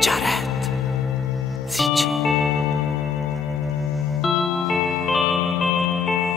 Jared. CG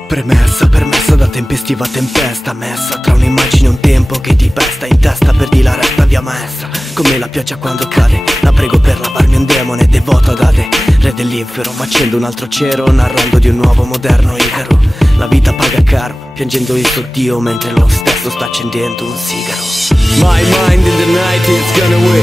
Premessa, permessa da tempestiva tempesta Messa tra un'immagine e un tempo che ti pesta in testa Perdi la retta via maestra Come la pioggia quando cade. La prego per lavarmi un demone devoto ad Ade Re dell'infero, ma accendo un altro cero Narrando di un nuovo moderno Icaro La vita paga caro, piangendo il suo Dio Mentre lo stesso sta accendendo un sigaro. My mind in the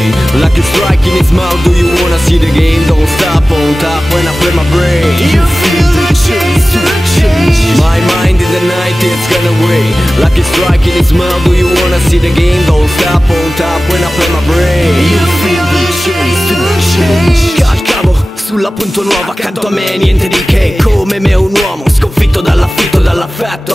away Like a strike in his mouth Do you wanna see the game? Don't stop on top when I play my brain. You feel the chase to change My mind in the night is gone away Like a strike in his mouth Do you wanna see the game? Don't stop on top when I play my brain. You feel the chase to change Calcavo sulla punto nuova accanto a me niente di che. Come me un uomo sconfitto dall'affitto Dall'affetto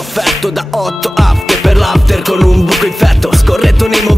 affetto da otto after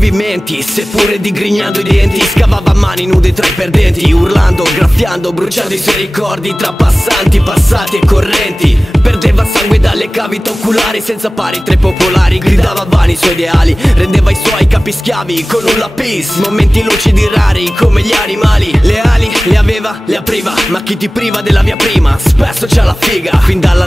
movimenti Seppure digrignando i denti Scavava mani nude tra i perdenti Urlando, graffiando, bruciando i suoi ricordi Tra passanti, passati e correnti Perdeva sangue dalle cavità oculari Senza pari tra i popolari. Gridava vani i suoi ideali Rendeva i suoi capi schiavi con un lapis. Momenti lucidi rari come gli animali. Le ali le aveva, le apriva Ma chi ti priva della mia prima? Spesso c'ha la figa. Fin dalla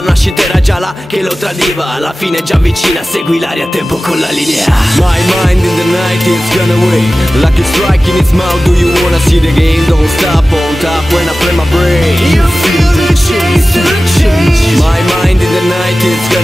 nascita era già là che lo tradiva. Alla fine è già vicina Segui l'aria a tempo con la linea. My mind in the night is gone away Like a strike in his mouth Do you wanna see the game? Don't stop on top when I play my brain. You feel the chase to change My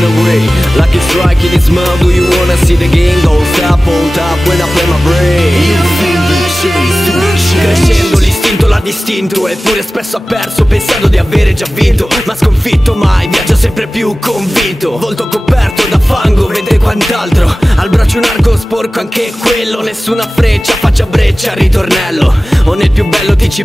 away a strike in his mouth Do you wanna see the game? Don't stop on top when I play my brain. You feel the chase to change Crescendo l'istinto l'ha distinto Eppure spesso ha perso pensando di avere già vinto. Ma sconfitto mai, viaggia sempre più convinto. Volto coperto da fango, vede quant'altro. Al braccio un arco sporco anche quello Nessuna freccia, faccia breccia, ritornello. O nel più bello ti ci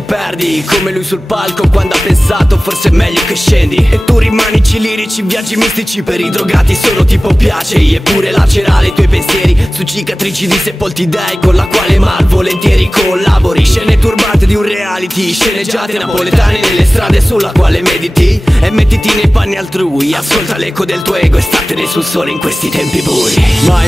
perdi Come lui sul palco quando ha pensato forse è meglio che scendi. E tu rimani lirici, viaggi mistici per i drogati Solo tipo piace, eppure lacerare i tuoi pensieri Su cicatrici di sepolti dei con la quale malvolentieri collabori. Scene turbate di un reality, sceneggiate napoletane nelle strade sulla quale mediti. E mettiti nei panni altrui, ascolta l'eco del tuo ego e statene sul sole in questi tempi bui. My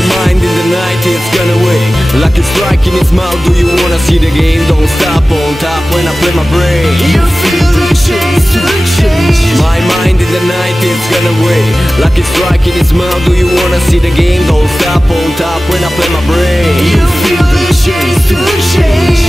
mind in the night is gone away Like strike in his mouth, do you wanna see the game? Don't stop on top when I play my brain. You feel the change, the change. My mind in the night is gonna wait. Lucky strike in his mouth, do you wanna see the game? Don't stop on top when I play my brain? You feel the change, the change.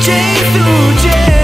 J through J